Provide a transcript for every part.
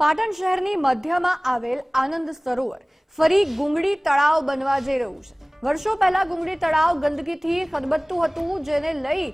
પાટણ શહેરની મધ્યમાં આવેલ આનંદ સરોવર ફરી ગુંગળી તળાવ બનવા જઈ રહ્યું છે. વર્ષો પહેલા ગુંગળી તળાવ ગંદકીથી ખદબદતું હતું, જેને લઈ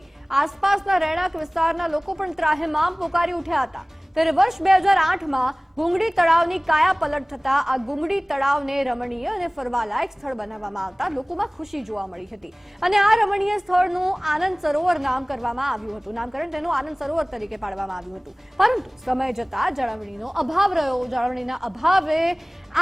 આસપાસના રહેણાંક વિસ્તારના લોકો પણ ત્રાહેમામ પોકારી ઉઠ્યા હતા. ત્યારે વર્ષ બે હજાર આઠમાં ગુંગડી તળાવની કાયા પલટ થતા આ ગુંગડી તળાવને રમણીય અને ફરવાલાયક સ્થળ બનાવવામાં આવતા લોકોમાં ખુશી જોવા મળી હતી. અને આ રમણીય સ્થળનું આનંદ સરોવર નામ કરવામાં આવ્યું હતું. નામકરણ તેનું આનંદ સરોવર તરીકે પાડવામાં આવ્યું હતું. પરંતુ સમય જતા જાળવણીનો અભાવ રહ્યો. જાળવણીના અભાવે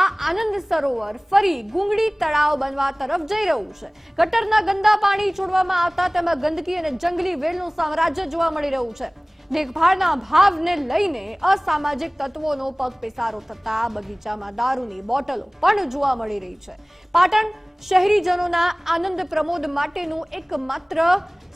આ આનંદ સરોવર ફરી ગુંગડી તળાવ બનવા તરફ જઈ રહ્યું છે. ગટરના ગંદા પાણી છોડવામાં આવતા તેમાં ગંદકી અને જંગલી વેલનું સામ્રાજ્ય જોવા મળી રહ્યું છે. દેખભાળના અભાવને લઈને અસામાજિક તત્વોનો પગ પેસારો થતા બગીચામાં દારૂની બોટલો પણ જોવા મળી રહી છે. પાટણ શહેરીજનોના આનંદ પ્રમોદ માટેનું એકમાત્ર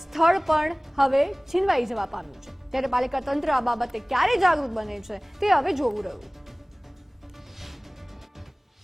સ્થળ પણ હવે છીનવાઈ જવા પામ્યું છે. ત્યારે પાલિકા તંત્ર આ બાબતે ક્યારે જાગૃત બને છે તે હવે જોવું રહ્યું.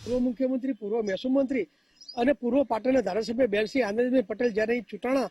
પૂર્વ મુખ્યમંત્રી, પૂર્વ મહેસૂલ મંત્રી અને પૂર્વ પાટણના ધારાસભ્ય બેનસિંહ આનંદભાઈ પટેલ જ્યારે ચૂંટાણા,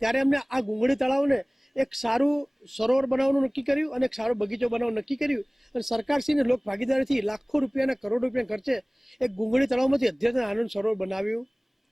ત્યારે અમને આ ગુંગળી તળાવને એક સારું સરોવર બનાવવાનું નક્કી કર્યું અને એક સારો બગીચો બનાવવાનું નક્કી કર્યું. અને સરકારશ્રીને લોક ભાગીદારીથી લાખો રૂપિયાના કરોડ રૂપિયા ખર્ચે એક ગુંગળી તળાવમાંથી અધ્યતન આનંદ સરોવર બનાવ્યું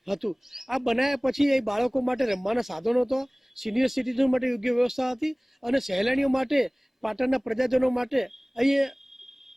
હતું. આ બનાવ્યા પછી એ બાળકો માટે રમવાના સાધનો હતો સિનિયર સિટીઝન માટે યોગ્ય વ્યવસ્થા હતી અને સહેલાણીઓ માટે, પાટણના પ્રજાજનો માટે અહીં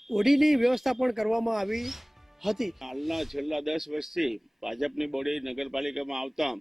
ઓડીની વ્યવસ્થા પણ કરવામાં આવી હતી. હાલના છેલ્લા દસ વર્ષથી ભાજપની બોડી નગરપાલિકામાં આવતા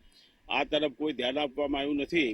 આ તરફ કોઈ ધ્યાન આપવામાં આવ્યું નથી.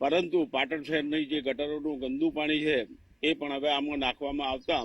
પરંતુ પાટણ શહેરની જે ગટરોનું ગંદુ પાણી છે, એ પણ હવે આમાં નાખવામાં આવતા.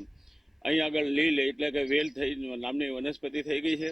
અહીં આગળ લીલ એટલે કે વેલ થઈ, નામની વનસ્પતિ થઈ ગઈ છે.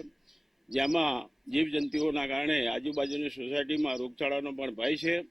જેમાં જીવજંતુઓના કારણે આજુબાજુની સોસાયટીમાં રોગચાળાનો પણ ભય છે.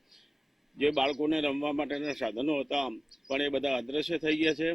જે બાળકોને રમવા માટેના સાધનો હતા, પણ એ બધા અદ્રશ્ય થઈ ગયા છે.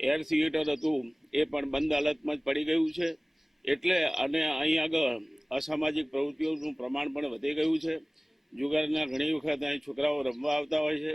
એર થિયેટર હતું, એ પણ બંધ હાલતમાં જ પડી ગયું છે. એટલે અને અહીં આગળ અસામાજિક પ્રવૃત્તિઓનું પ્રમાણ પણ વધી ગયું છે. જુગારના ઘણી વખત અહીં છોકરાઓ રમવા આવતા હોય છે.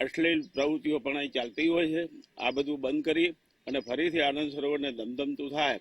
અશ્લીલ પ્રવૃત્તિઓ પણ અહીં ચાલતી હોય છે. આ બધું બંધ કરી અને ફરીથી આનંદ સરોવરને ધમધમતું થાય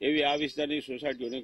એવી આ વિસ્તારની સોસાયટીઓને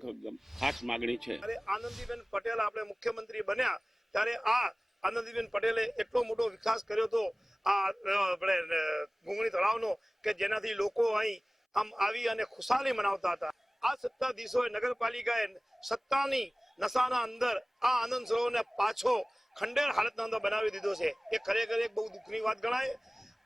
ખાસ માગણી છે. આનંદીબેન પટેલ આપણે મુખ્યમંત્રી બન્યા ત્યારે આ આનંદીબેન પટેલે એટલો મોટો વિકાસ કર્યો હતો આ આપણે અ, ગુંગળી તળાવનો કે જેનાથી લોકો અહીં આમ આવી અને ખુશાલી મનાવતા હતા. આ સત્તાધીશોએ નગરપાલિકાએ સત્તાની નશાના અંદર આ આનંદ સરોવરને પાછો ખંડેર હાલતના અંદર બનાવી દીધો છે. એ ખરેખર એક બહુ દુઃખની વાત ગણાય.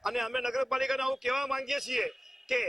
અને અમે નગરપાલિકાને આવું કહેવા માંગીએ છીએ કે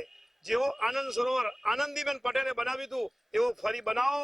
જેવો આનંદ સરોવર આનંદીબેન પટેલે બનાવ્યું હતું એવો ફરી બનાવો.